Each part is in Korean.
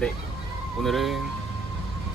네, 오늘은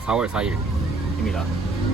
4월 4일입니다.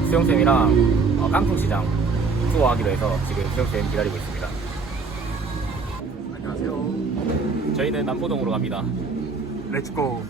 수영쌤이랑 어, 깡통시장 투어하기로 해서 지금 수영쌤 기다리고 있습니다. 안녕하세요. 저희는 남포동으로 갑니다. 렛츠고.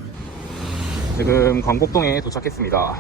지금 광복동에 도착했습니다.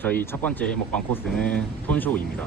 저희 첫 번째 먹방 코스는 톤쇼우입니다.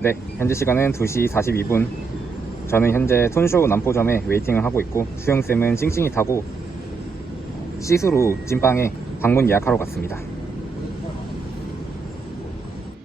네, 현재 시간은 2시 42분. 저는 현재 톤쇼우 남포점에 웨이팅을 하고 있고 수영쌤은 찡찡이 타고 시스루 찐빵에 방문 예약하러 갔습니다.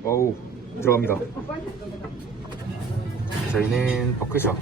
어우, 들어갑니다. 저희는 버크셔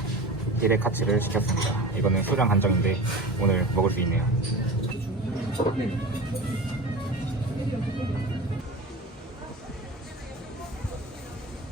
디렉 카츠를 시켰습니다. 이거는 소량 한정인데 오늘 먹을 수 있네요.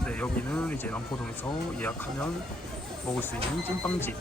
네, 여기는 이제 남포동에서 예약하면 먹을 수 있는 찐빵집.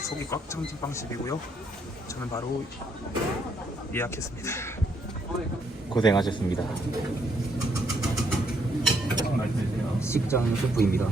속이 꽉 찬 찐빵집이고요. 저는 바로 예약했습니다. 고생하셨습니다. 식장 셰프입니다.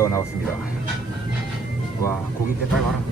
드디어 나왔습니다. 와 고기 빼빨 봐라.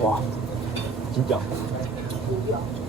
와 진짜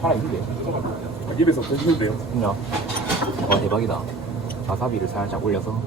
살아 있는데. 입에서 드시는데요? 그냥 와 대박이다. 와사비를 살짝 올려서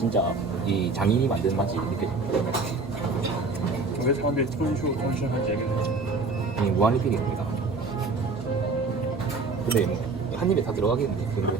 진짜 이 장인이 만든 맛이 느껴집니다. 왜 처음에 톤쇼 톤쇼 할지 알겠네. 이 무한 리필입니다. 근데 뭐 한 입에 다 들어가겠는데 근데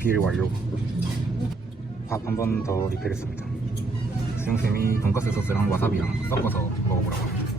리필 완료. 밥 한 번 더 리필했습니다. 수영쌤이 돈가스 소스랑 와사비랑 섞어서 먹어보라고 합니다.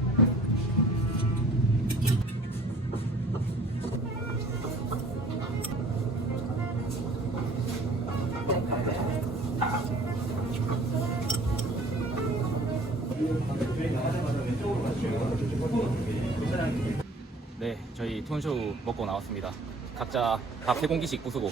네, 저희 톤쇼우 먹고 나왔습니다. 각자 밥세 공기씩 부수고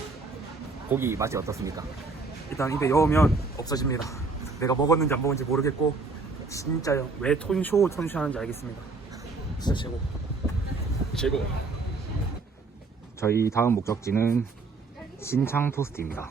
고기 맛이 어떻습니까? 일단 입에 넣으면 없어집니다. 내가 먹었는지 안 먹었는지 모르겠고 진짜요. 왜 톤쇼 톤쇼 하는지 알겠습니다. 진짜 최고. 최고. 저희 다음 목적지는 신창 토스트입니다.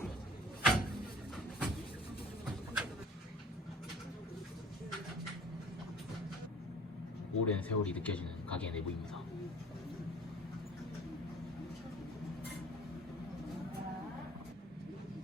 오랜 세월이 느껴지는 가게 내부입니다.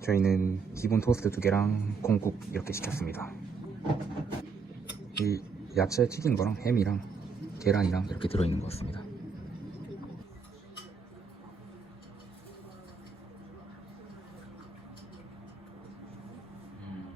저희는 기본 토스트 두 개랑 콩국 이렇게 시켰습니다. 이 야채 튀긴 거랑 햄이랑 계란이랑 이렇게 들어있는 것 같습니다. 음.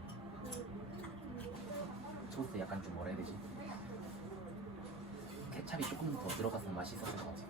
소스 약간 좀 뭐라 해야 되지? 케찹이 조금 더 들어갔으면 맛이 있었을 것 같아요.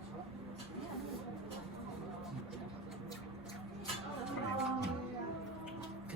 음.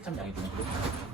케찹 양이 좀 부족해요.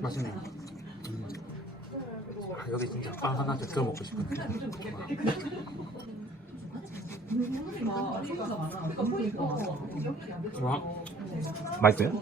맛있네요. 음. 아, 여기 진짜 빵 하나 더 먹고 싶네. 와, 맛있어요?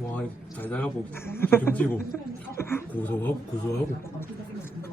와, 달달하고 기름지고 고소하고 고소하고.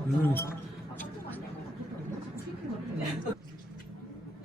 음,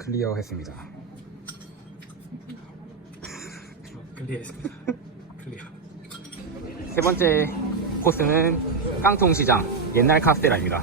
클리어 했습니다. 클리어했습니다. 클리어. 세 번째 코스는 깡통시장 옛날 카스테라입니다.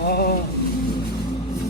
와,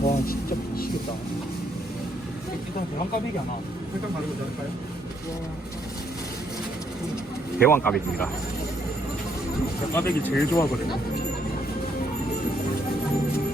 와 진짜 미치겠다. 일단 대왕 까베기 하나. 일단 가리고 자를까요? 대왕 까백입니다. 저 까베기 제일 좋아하거든요.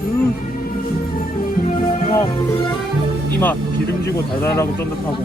음. 와, 이맛 기름지고 달달하고 쫀득하고.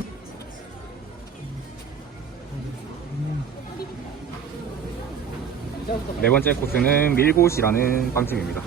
네 번째 코스는 밀곳이라는 빵집입니다.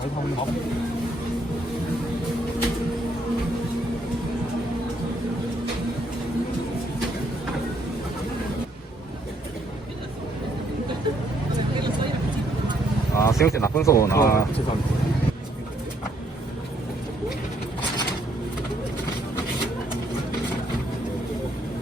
아이고 한번 봐. 아, 나쁜 소원. 아, 죄송합니다.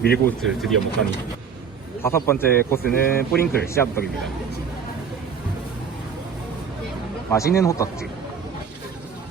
밀곳을 드디어 먹다니. 다섯 번째 코스는 뿌링클 씨앗떡입니다. 맛있는 호떡집.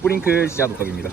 뿌링클 씨앗호떡입니다.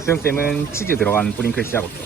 수영쌤은 치즈 들어간 뿌링클 씨앗호떡.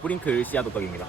뿌링클 씨앗호떡입니다.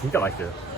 진짜 맛있어요.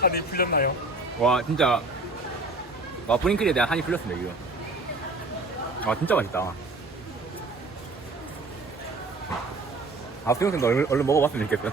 한이 풀렸나요? 와 진짜. 와 뿌링클에 대한 한이 풀렸습니다 이거. 아 진짜 맛있다. 아 수영쌤도 얼른, 얼른 먹어봤으면 좋겠어요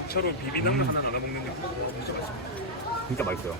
육처럼 비비나물 하나 나눠 먹는 게 진짜 맛있습니다. 진짜 맛있어요.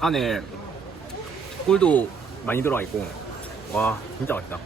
안에 꿀도 많이 들어가 있고 와 진짜 맛있다.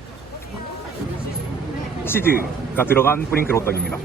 치즈가 들어간 뿌링클 호떡입니다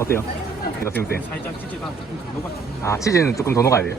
어때요? 이거 수영쌤 살짝 치즈가 조금 더 녹았죠. 아 치즈는 조금 더 녹아야 돼요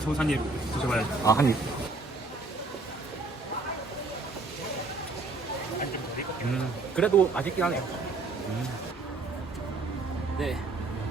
소사님 드셔봐야죠. 아 한입. 음, 그래도 맛있긴 하네요. 네,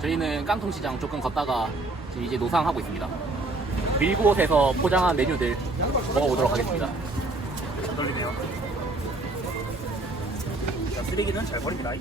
저희는 깡통시장 조금 걷다가 지금 이제 노상하고 있습니다. 밀곳에서 포장한 메뉴들 먹어보도록 하겠습니다. 떨리네요. 자, 쓰레기는 잘 버립니다.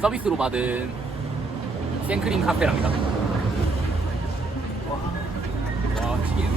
서비스로 받은 생크림 카페랍니다. 와, 와, 튀기네.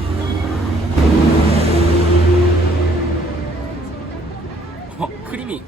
어, 크림이,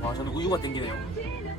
와, 저는 우유가 땡기네요.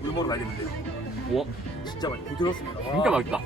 우유 먹으러 가야겠는데요. 와, 진짜 맛 부드럽습니다. 와. 진짜 맛있다.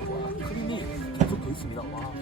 크림이 계속 돼 있습니다. 와.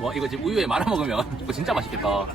와 이거 지금 우유에 말아 먹으면 이거 진짜 맛있겠다.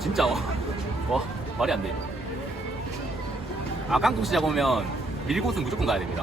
진짜 와, 와 말이 안 돼. 아 깡통 시장 오면 밀곳은 무조건 가야 됩니다.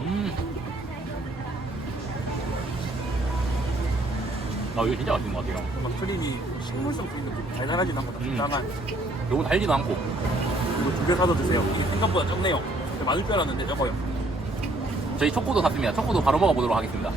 음. 아 이거 진짜 맛있는 것 같아요. 뭔가 크림이 식물성 크림 느낌. 달달하진 않고 음. 달달한. 너무 달지도 않고 이거 두 개 사서 드세요. 이게 생각보다 적네요. 근데 많을 줄 알았는데 적어요. 저희 초코도 샀습니다. 초코도 바로 먹어보도록 하겠습니다.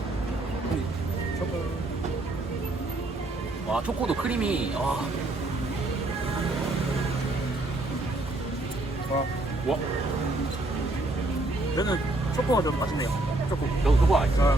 와 초코도 크림이 와, 와. 와 저는 초코가 좀 맛있네요. 초코. 저도 초코 맛있어. 자,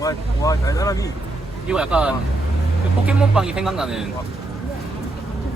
와, 와, 달달하니. 이거 약간 그 포켓몬빵이 생각나는 와,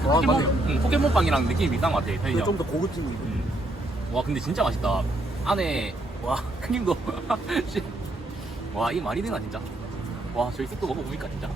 포켓몬, 맞네요. 응, 포켓몬빵이랑 느낌이 비슷한 것 같아 편의점 좀더 고급진 거. 음. 와 근데 진짜 맛있다 안에 와 크림도 씨. 와 이게 말이 되나 진짜 와 저희 쑥도 먹어보니까 진짜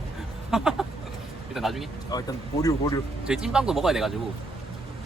일단 나중에 아, 일단 보류, 보류. 저희 찐빵도 먹어야 돼가지고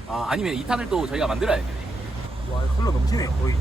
아 아니면 2탄을 또 저희가 만들어야 되네 와, 컬러 넘치네요, 거의.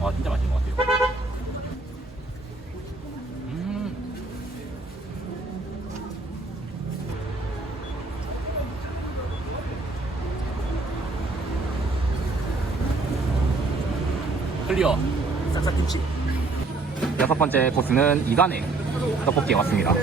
와 진짜 맛있는 것 같아요 음. 클리어 싹싹 김치. 여섯 번째 코스는 이간의 떡볶이에 왔습니다.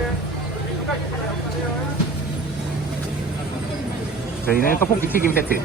저희는 떡볶이 튀김 세트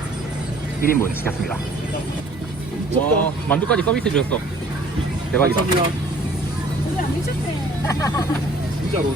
1인분 시켰습니다. 와, 만두까지 서비스 주셨어. 대박이다. 감사합니다. 진짜로.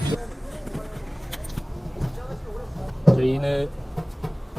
저희는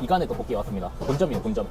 이간의 떡볶이에 왔습니다. 본점이에요, 본점.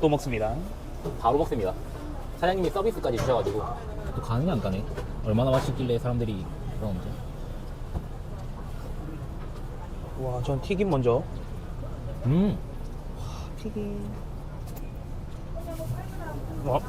또 먹습니다. 바로 먹습니다. 사장님이 서비스까지 주셔가지고 또 가능이 안 가네. 얼마나 맛있길래 사람들이 그러는지. 와, 전 튀김 먼저. 음, 튀김. 와,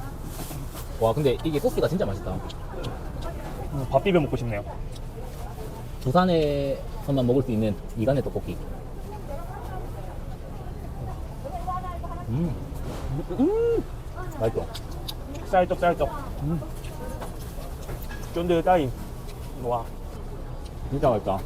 와 근데 이게 소스가 진짜 맛있다. 음, 밥 비벼 먹고 싶네요. 부산에서만 먹을 수 있는 이간의 떡볶이. 음, 음, 맛있어. 쌀떡 쌀떡. 음. 쫀득 따임. 와, 진짜 맛있다.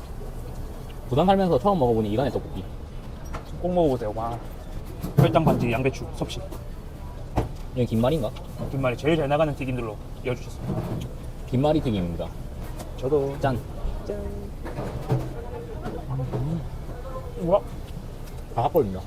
부산 살면서 처음 먹어보는 이간의 떡볶이. 꼭 먹어보세요. 와. 혈당 반지 양배추 섭씨. 이건 김말인가? 뒷말이 제일 잘 나가는 튀김들로 이어주셨습니다. 김말이 튀김입니다. 저도 짠. 와, 다 핫볼입니다.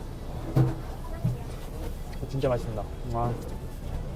진짜 맛있습니다. 와,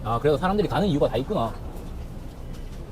아 그래서 사람들이 가는 이유가 다 있구나.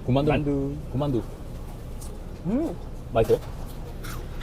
군만두. 만두. 군만두. 음, 맛있어요?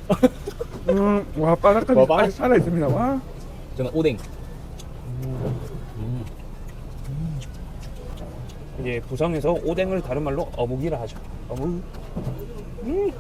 음, 와 바삭하게 와, 아직 살아 있습니다. 와. 저는 오뎅. 음. 이제 부산에서 오뎅을 다른 말로 어묵이라 하죠. 어묵. 음,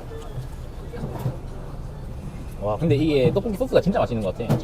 와 근데 이게 떡볶이 소스가 진짜 맛있는 것 같아.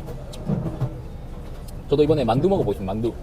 저도 이번에 만두 먹어보고 싶어요. 만두.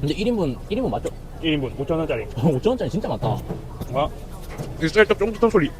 근데 1인분 1인분 맞죠? 1인분 5천 원짜리. 5천 원짜리 진짜 많다. 와, 이 쌀떡 쫑긋한 소리.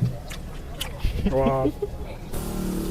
와,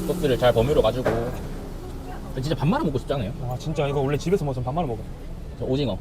소스를 잘 버무려 가지고 진짜 밥 말아 먹고 싶지 않아요? 와 진짜 이거 원래 집에서 먹으면 밥만 먹어. 저 오징어.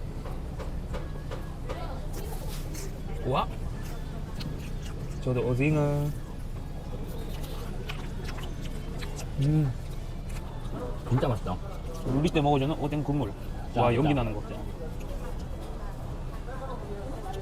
와. 저도 오징어. 음, 진짜 맛있다. 우리 때 먹어주는 오뎅 국물. 와. 연기 나는 거.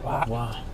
와, 와.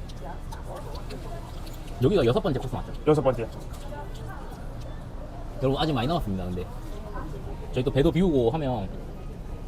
여기가 여섯 번째 코스 맞죠? 여섯 번째. 여러분 아직 많이 남았습니다. 근데 저희 또 배도 비우고 하면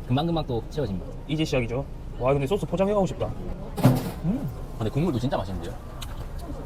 금방 금방 또 채워집니다. 이제 시작이죠. 와 근데 소스 포장해 가고 싶다. 아, 근데 국물도 진짜 맛있는데요.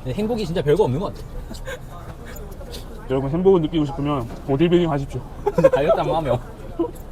근데 행복이 진짜 별거 없는 것 같아. 여러분 행복을 느끼고 싶으면 보디빌딩 하십시오. 다이어트 한번 하면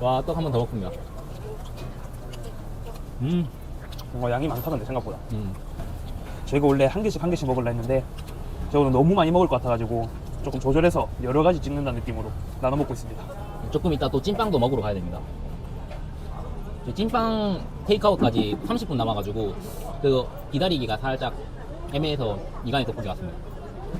와떡 한 번 더 먹습니다. 음, 뭔가 양이 많다 근데 생각보다. 음. 제가 원래 한 개씩 한 개씩 먹으려 했는데 제가 오늘 너무 많이 먹을 것 같아가지고 조금 조절해서 여러 가지 찍는다는 느낌으로 나눠 먹고 있습니다. 조금 이따 또 찐빵도 먹으러 가야 됩니다. 찐빵 테이크아웃까지 30분 남아가지고 그 기다리기가 살짝 애매해서 이간의 떡볶이 왔습니다.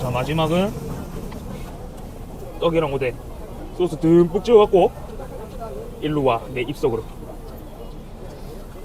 자 마지막은 떡이랑 오뎅 소스 듬뿍 찍어갖고 일로 와 내 입속으로.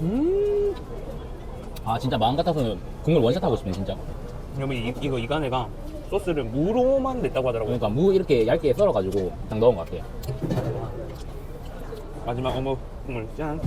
음. 아 진짜 마음 같아서는 국물 원샷 하고 싶네 진짜. 여러분 이, 이거 이간애가 소스를 무로만 냈다고 하더라고요. 그러니까 무 이렇게 얇게 썰어가지고 딱 넣은 것 같아요. 마지막 어묵 국물 짠.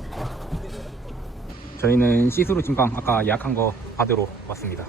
저희는 시스루 찐빵 아까 예약한 거 받으러 왔습니다.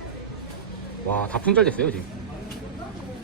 와, 다 품절됐어요, 지금.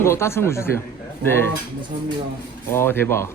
이거 따뜻한 거 주세요. 네. 감사합니다. 와, 대박.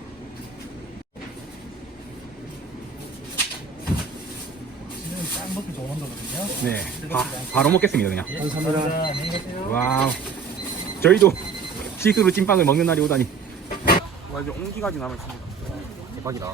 네. 바, 바로 먹겠습니다, 그냥. 감사합니다. 안녕히 계세요. 와우. 저희도 시스루 찐빵을 먹는 날이 오다니. 와 이제 온기까지 남아 있습니다. 대박이다.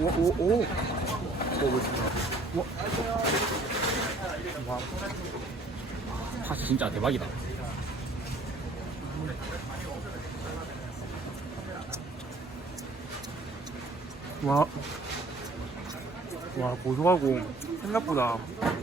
오, 오, 오. 오, 멋있다. 와. 와. 진짜 대박이다. 와. 와, 고소하고 생각보다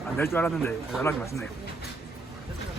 안 될 줄 알았는데 달달하게 맛있네요.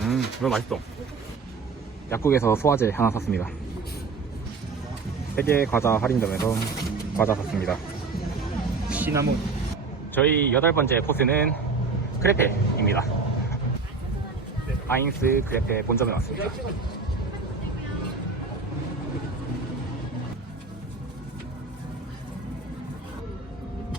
음, 이거 맛있어. 약국에서 소화제 하나 샀습니다. 세계 과자 할인점에서 과자 샀습니다. 시나몬. 저희 여덟 번째 포스는 크레페입니다. 아인스 크레페 본점에 왔습니다.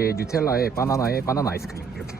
이게 뉴텔라에 바나나에 바나나 아이스크림 이렇게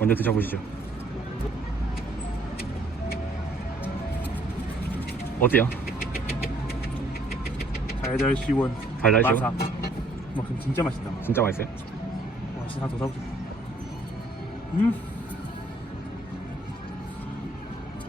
먼저 드셔보시죠. 어때요? 달달 시원. 달달시요? 마사. 와, 그럼 진짜 맛있다. 진짜 맛있어요? 와, 진짜 하나 더 사고 싶어. 음.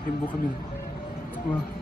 행복합니다. 와.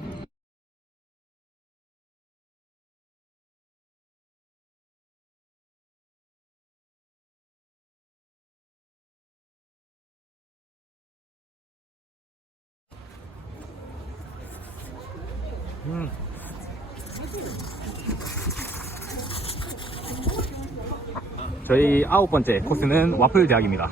저희 아홉 번째 코스는 와플 대학입니다.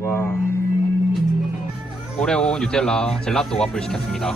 와. 오레오, 뉴텔라, 젤라또 와플 시켰습니다.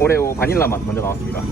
오레오 바닐라 맛 먼저 나왔습니다.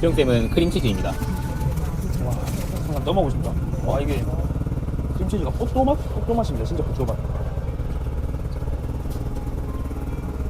수영쌤은 크림치즈입니다. 와, 잠깐 떠먹고 싶다. 와, 이게 김치즈가 포도 맛? 포도 맛입니다. 진짜 포도 맛.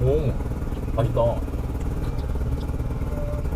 오, 맛있다.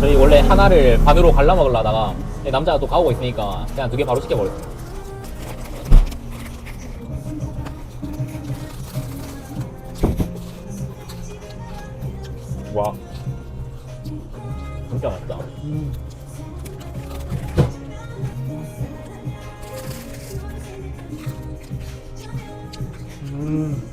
저희 원래 하나를 반으로 갈라 먹으려다가 남자가 또 가오고 있으니까 그냥 두 개 바로 시켜버렸어요.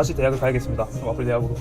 다시 대학을 가야겠습니다. 와플 대학으로.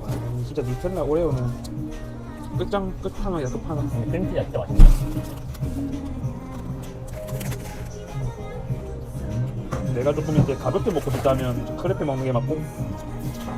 와, 진짜 누텔라 오레오는 끝장 끝판왕이다 끝판왕. 크림치즈가 진짜 맛있다. 내가 조금 이제 가볍게 먹고 싶다면 좀 크레페 먹는 게 맞고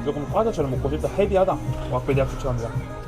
조금 과자처럼 먹고 싶다 헤비하다 와플 대학 추천합니다.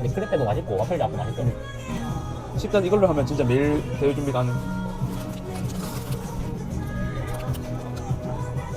근데 크레페도 맛있고 와플 대학도 맛있어. 식단 이걸로 하면 진짜 매일 대회 준비 가능.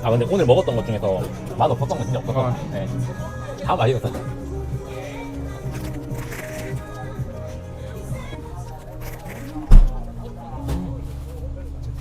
아 근데 오늘 먹었던 것 중에서 맛 없었던 건 진짜 없었어. 어. 네. 다 맛있었어.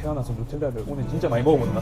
태어나서 누텔라를 오늘 진짜 많이 먹어본다.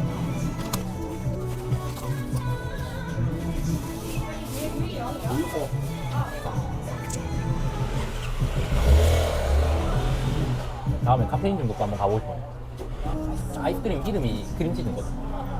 다음에 카페인 중독도 한번 가보고 싶어요. 아이스크림 이름이 크림치즈거든.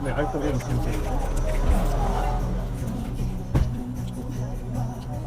네, 아이스크림 김치.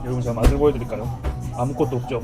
여러분 제가 맛을 보여드릴까요? 아무것도 없죠.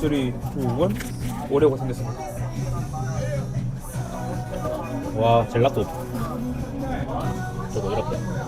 3, 2, 1 오레오가 생겼습니다. 와 젤라또. 저도 이렇게.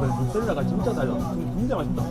근데 누텔라가 진짜 달라. 진- 진짜 맛있다.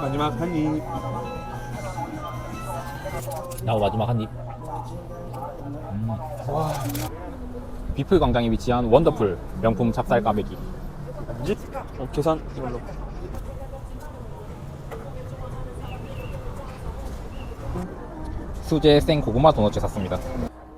마지막 한 입. 나도 마지막 한 입. 와. 비풀 광장에 위치한 원더풀 명품 찹쌀 까베기. 어, 계산 이걸로. 수제 생 고구마 도넛 샀습니다.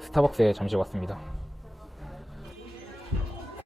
스타벅스에 잠시 왔습니다.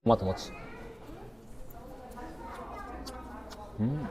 고구마 도넛. 음.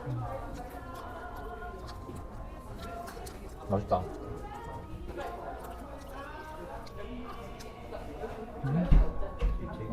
맛있다.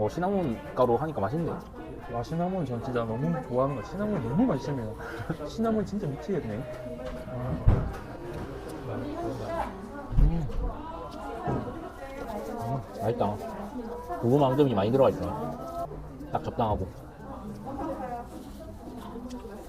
뭐 시나몬 가루 하니까 맛있는데. 와 시나몬 전 진짜 너무 좋아하는 거 시나몬 너무 맛있습니다 시나몬 진짜 미치겠네 맛있다. 고구마 엉덩이 많이 들어가 있어. 딱 적당하고.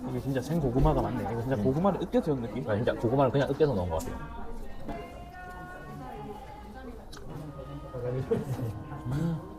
이게 진짜 생 고구마가 많네 이거 진짜 고구마를 으깨서 연 느낌 아, 진짜 고구마를 그냥 으깨서 넣은 것 같아요. 음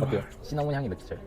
어때요? 시나몬 향이 느껴져요?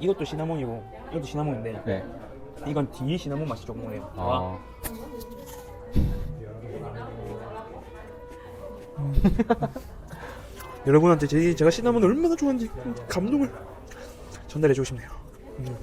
이것도 시나몬이고 이것도 시나몬인데 네. 이건 뒤에 시나몬 맛이 조금 오네요 와 아, 여러분한테 제, 제가 시나몬을 얼마나 좋아하는지 감동을 전달해주고 싶네요. 음.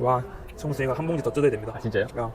와, 성수 이거 한 봉지 더 뜯어야 됩니다. 아, 진짜요? 야,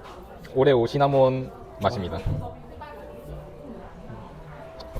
오레오 시나몬 맛입니다.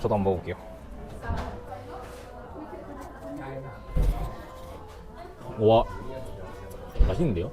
저도 한번 먹어볼게요. 와 맛있는데요?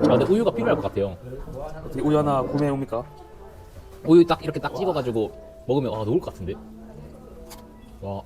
아 근데 우유가 필요할 것 같아요 어떻게 우유 하나 구매해 옵니까? 우유 딱 이렇게 딱 찍어가지고 먹으면 아 녹을 것 같은데 와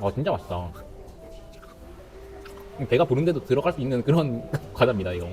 아, 진짜 맛있다 배가 부른데도 들어갈 수 있는 그런 과자입니다 이거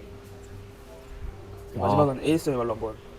와. 마지막은 ASMR로 한번.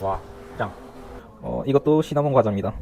와, 짱. 어, 이것도 시나몬 과자입니다.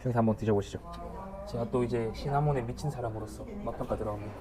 형사 한번 드셔보시죠. 제가 또 이제 시나몬에 미친 사람으로서 맛평가 들어갑니다.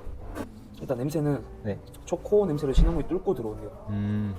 일단 냄새는 네. 초코 냄새를 시나몬이 뚫고 들어오네요. 음.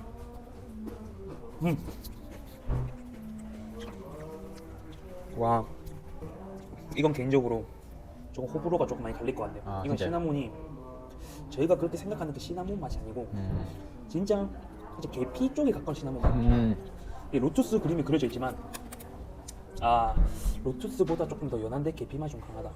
음. 와, 이건 개인적으로 조금 호불호가 조금 많이 갈릴 것 같네요. 아, 이건 진짜요? 시나몬이 저희가 그렇게 생각하는 그 시나몬 맛이 아니고 음. 진짜 이제 계피 쪽에 가까운 시나몬 맛. 음. 이 로투스 그림이 그려져 있지만 아 로투스보다 조금 더 연한데 계피 맛이 좀 강하다.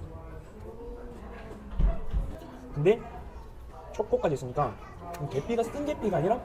근데 초코까지 있으니까 계피가 쓴 계피가 아니라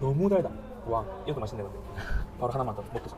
너무 달다. 와 이것도 맛있네 근데 바로 하나만 더 먹자.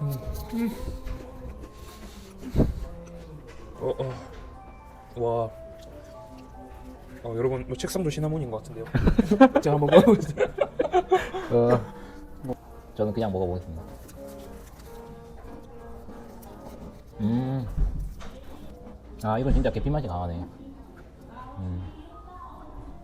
음. 음. 어, 어. 와. 어, 여러분, 뭐 책상도 시나몬인 것 같은데요. 제가 한번 먹어보겠습니다. 어. 저는 그냥 먹어보겠습니다 음 아 이건 진짜 계피 맛이 강하네 음.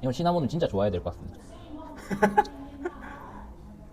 이건 시나몬은 진짜 좋아해야 될 것 같습니다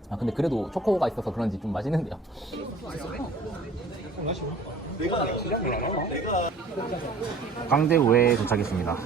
아 근데 그래도 초코가 있어서 그런지 좀 맛있는데요 깡대우에 도착했습니다.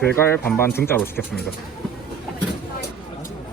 별갈 반반 중짜로 시켰습니다.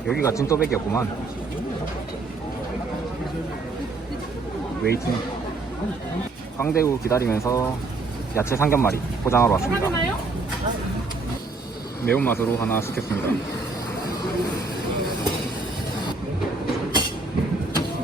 여기가 찐또백이었구만. 웨이팅. 깡대우 기다리면서 야채 삼겹말이 포장하러 왔습니다. 매운맛으로 하나 시켰습니다.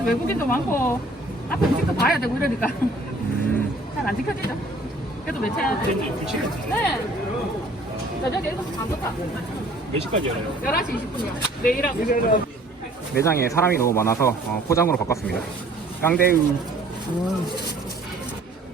외국인도 많고 앞에 음식도 봐야 되고 이러니까 음, 잘안 지켜지죠. 그래도 외쳐야지. 네. 저녁에 7시 반부터 몇 시까지 열어요? 11시 20분이요. 내일하고. 매장에 사람이 너무 많아서 어, 포장으로 바꿨습니다. 깡대우.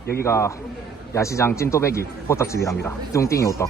여기가 야시장 찐또배기 호떡집이랍니다. 뚱띵이 호떡.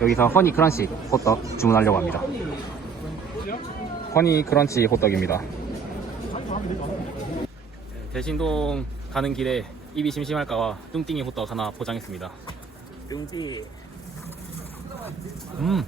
여기서 허니 크런치 호떡 주문하려고 합니다. 허니 크런치 호떡입니다. 대신동 가는 길에 입이 심심할까봐 뚱띵이 호떡 하나 포장했습니다. 뿅띠. 음,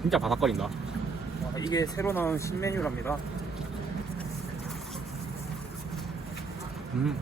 진짜 바삭거린다. 와, 이게 새로 나온 신메뉴랍니다. 음,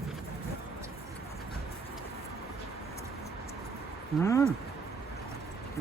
음.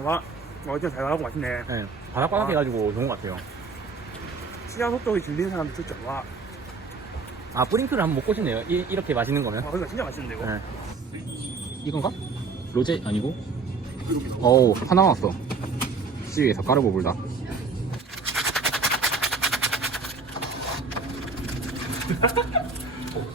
와, 와, 진짜 잘 나가고 맛있네. 네, 바삭바삭 해가지고 좋은 것 같아요. 씨앗 호떡이 질리는 사람도 진짜 와, 아 뿌링클을 한번 먹고 싶네요. 이, 이렇게 맛있는 거면. 와, 이거 진짜 맛있는데 이거. 네. 이건가? 로제 아니고? 어우 하나 남았어. 시위에서 까르보 불다.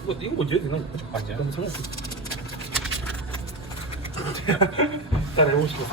이거 이거 뭔지 되나? 아니야. 장난. 잘 해보시죠.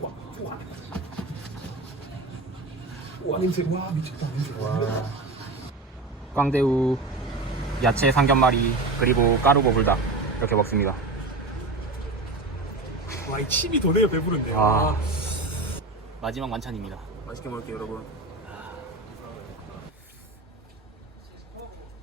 와, 와. 와 냄새 와 미쳤다 냄새. 와. 꽝대우 야채 삼겹말이 그리고 까르보 불닭 이렇게 먹습니다. 와, 이 침이 도네요 배부른데. 아. 아. 마지막 만찬입니다. 맛있게 먹을게요, 여러분.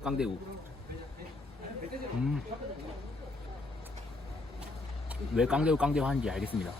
깡대우. 음. 왜 깡대우 깡대우 하는지 알겠습니다.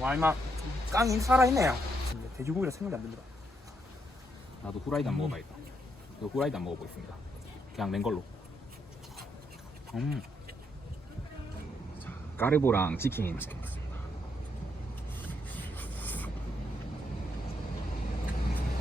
와, 이마 깡이 살아있네요. 돼지고기라 생각이 안 듭니다. 나도 후라이드 안 먹어봐야겠다. 저 후라이드 안 먹어보겠습니다. 그냥 맨 걸로. 음. 까르보랑 치킨.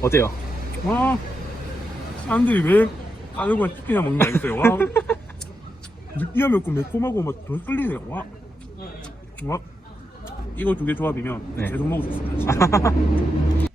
어때요? 와, 사람들이 왜 까르보랑 치킨이랑 먹는 거 아니겠어요? 와. 느끼함이 없고 매콤하고 막더 끌리네요. 와. 와. 이거 두 개 조합이면 네. 계속 먹을 수 있습니다. 진짜.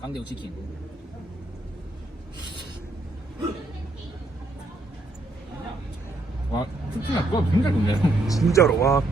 깡대우 치킨. 와, 치킨이 그거 진짜 좋네요. 진짜로 와.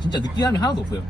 진짜 느끼함이 하나도 없어요.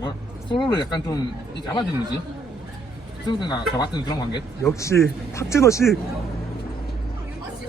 와, 소로를 약간 좀 잡아주는? 수육이나 저 같은 그런 관계? 역시 파트너십.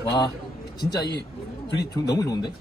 와, 진짜 이 둘이 조- 너무 좋은데?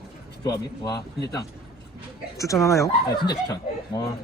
조합이? 와, 진짜 짱. 추천하나요? 네, 진짜 추천. 와.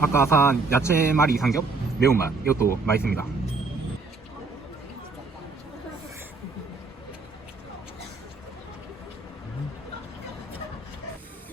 아까 산 야채 말이 삼겹 매운맛 이것도 맛있습니다.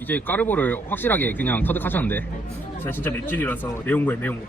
이제 까르보를 확실하게 그냥 터득하셨는데 제가 진짜 맵찔이라서 매운 거에 매운 거.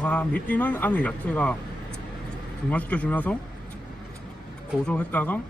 와 맵기만 안에 야채가 중화시켜주면서 고소했다가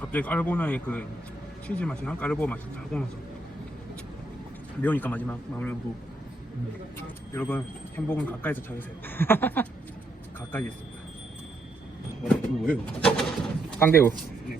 갑자기 까르보나의 그 치즈 맛이랑 까르보 맛이 잘 오면서 매우니까 마지막 마무리 부. 여러분 행복은 가까이서 찾으세요. 가까이 있습니다. 깡대우 네,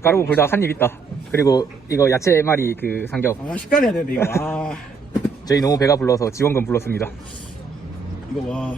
까르보 불닭 한입 있다. 그리고 이거 야채 말이 그 삼겹 아 식단 해야 되는데 이거 아 저희 너무 배가 불러서 지원금 불렀습니다. 이거 와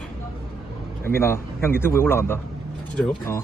연민아 형 유튜브에 올라간다. 진짜요? 어.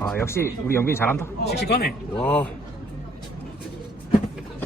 아 역시 우리 영빈이 잘한다. 씩씩하네. 와.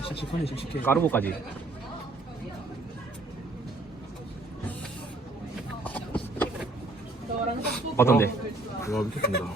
씩씩하네 씩씩해. 까르보까지. 어떤데? 와 미쳤습니다.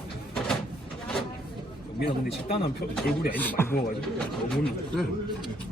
민아 근데 식단은 표, 얼굴이 아닌데 많이 부어가지고. 너무 네.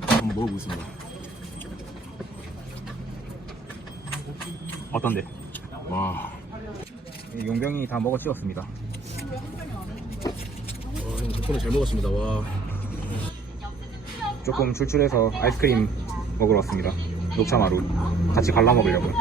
한번 먹어보겠습니다 어떤데? 와. 용병이 다 먹어 치웠습니다. 와, 형 덕분에 잘 먹었습니다. 와. 조금 출출해서 아이스크림 먹으러 왔습니다. 녹차 마루. 같이 갈라 먹으려고요.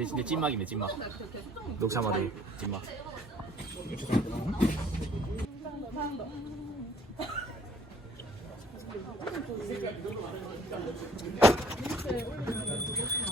아, 제 진짜 찐막이네 찐막. 녹차마루 찐막.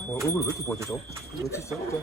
어, 얼굴 왜 이렇게 부어지죠? 며칠 썼던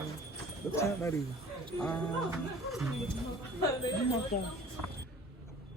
녹차 나리 아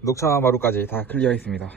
녹차마루까지 다 클리어했습니다.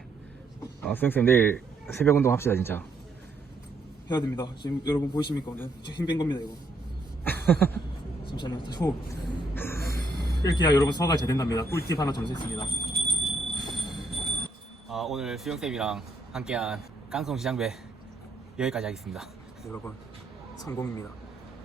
아, 수영쌤 내일 새벽 운동 합시다 진짜. 해야 됩니다 지금 여러분 보이십니까? 네, 힘뺀 겁니다 이거 잠시만요 다시 호흡 이렇게 여러분 소화가 잘 된답니다 꿀팁 하나 전수했습니다 아, 오늘 수영쌤이랑 함께한 깡송 시장배 여기까지 하겠습니다. 여러분 성공입니다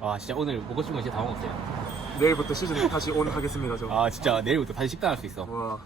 와 진짜 오늘 먹고 싶은 거 진짜 다 먹었어요. 내일부터 시즌 다시 온 하겠습니다 저 아 진짜 내일부터 다시 식단할 수 있어. 와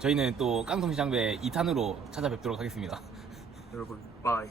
저희는 또 깡통 시장배 2탄으로 찾아뵙도록 하겠습니다. 여러분 바이